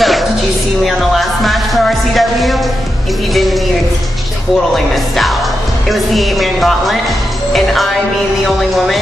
So, did you see me on the last match for RCW? If you didn't, you totally missed out. It was the eight-man gauntlet, and I being the only woman,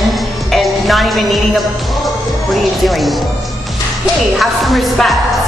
and not even needing a... What are you doing? Hey, have some respect.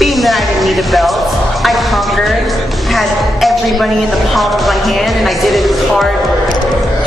Being that I didn't need a belt, I conquered, had everybody in the palm of my hand, and I did it hard,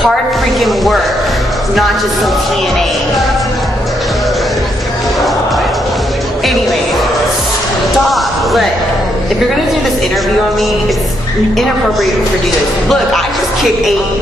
hard freaking work, not just some TNA. Look, if you're gonna do this interview on me, it's inappropriate for you to. Look, I just kicked eight.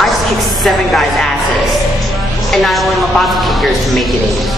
I just kicked seven guys' asses. And I only am about to kick yours to make it eight.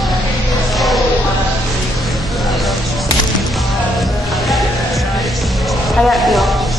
How that feel?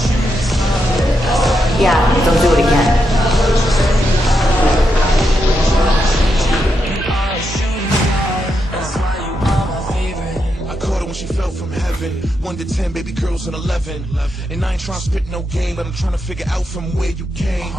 She fell from heaven. One to ten, baby girls an eleven. And I ain't trying to spit no game, but I'm trying to figure out from where you came.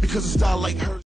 Because a style like hers.